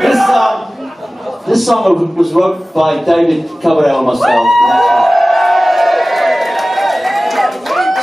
This, uh, this song was wrote by David Coverdale and myself.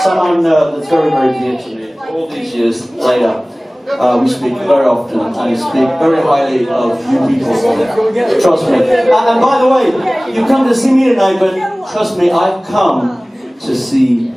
Someone uh, that's very, very dear to me. All these years later, uh, we speak very often and speak very highly of you people. Trust me. Uh, and by the way, you come to see me tonight, but trust me, I've come to see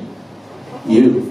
you.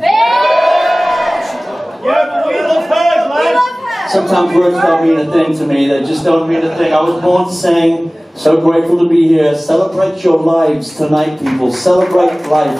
Sometimes words don't mean a thing to me. They just don't mean a thing. I was born to sing. So grateful to be here. Celebrate your lives tonight, people. Celebrate life.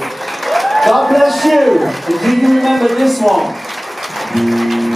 God bless you. And do you remember this one?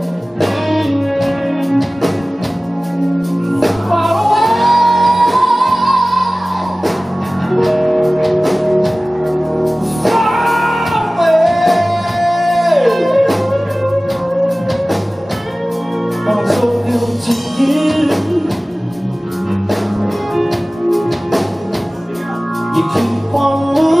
一片荒芜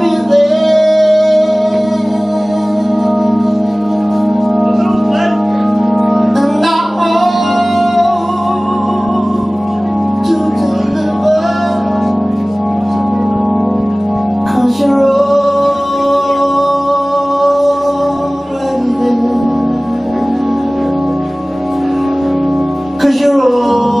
Cause you're all